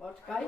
Poczekaj.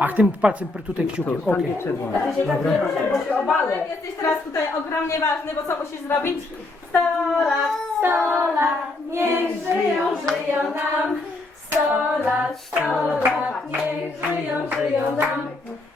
Ach, tym palcem tutaj kciukiem. Okej. Ty się tak nie ruszaj, bo się obalę. Jesteś teraz tutaj ogromnie ważny, bo co musisz zrobić? Sto lat, sto lat, niech żyją, żyją nam. Sto lat, sto lat, niech żyją, żyją nam.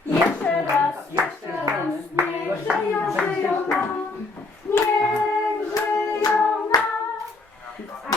Jeszcze raz, jeszcze raz, niech żyją, żyją nam. Niech żyją nam.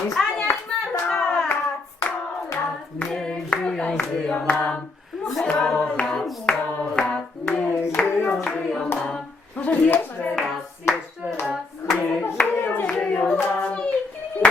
Ania i Marta! Sto lat, niech żyją, żyją nam. Sto lat, sto lat, niech żyją, żyją nam. Jeszcze raz, jeszcze raz, niech żyją, żyją nam.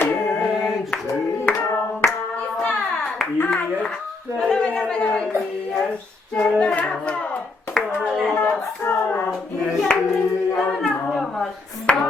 Niech żyją I start! i Ania! jeszcze, dawaj, dawaj. i jeszcze Brawo! sto lat, sto lat, niech żyją nam. Sto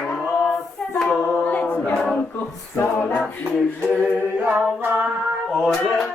lat, sto lat, sto lat, niech żyją nam. Ole,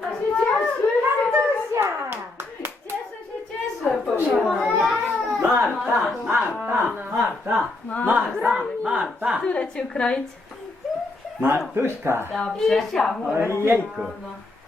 To się cieszy. Cieszę się, cieszę. Marta, Marta, Marta, Marta, Marta, Które ci ukroić? Martuśka. Dobrze. Ojejku.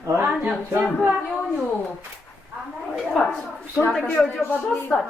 Ania, Oj, ciepła. Niuniu. Patrz, skąd takiego dzioba dostać?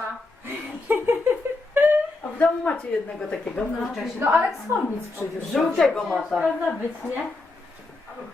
Domu macie jednego takiego? No ale z Chomnic przecież. Żółtego mata. Można być, nie?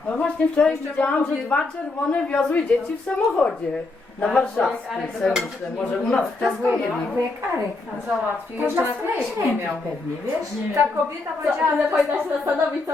No właśnie wczoraj widziałam, że dwa czerwone wiozły dzieci w samochodzie. Na warszawskiej, sobie myślę, może u nas w Piaskowie. Wujek Arek załatwił. Jeszcze na sklejek nie miał pewnie, wiesz? Ta kobieta powiedziała, że powinna się zastanowić,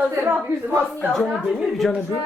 że Gdzie one były? Gdzie one były?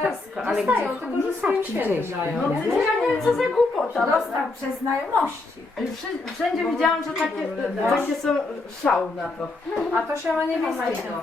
ale dostają, tylko że swoim świętym dają. No przecież ja nie wiem co za głupota. Dostał przez znajomości. Wszędzie, wszędzie widziałam, że takie, takie są szał na to. A to się ma niebieskiego.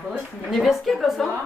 Niebieskiego są? No.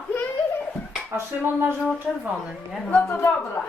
A Szymon marzył o czerwonym, nie? No to dobra.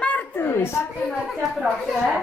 Babcia Marcia, proszę.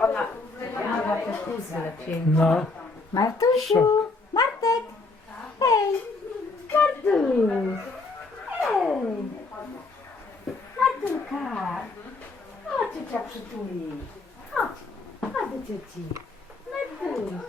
Ona te kuzy lepiej. No. Martusiu, Martulka, chodź ciocia przytuli, chodź, chodź do cioci, Martuś,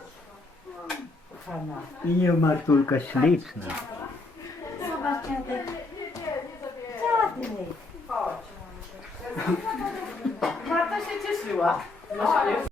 kochana, I nie Martulka śliczna. zobacz dziadek, dziadek, Marta się cieszyła.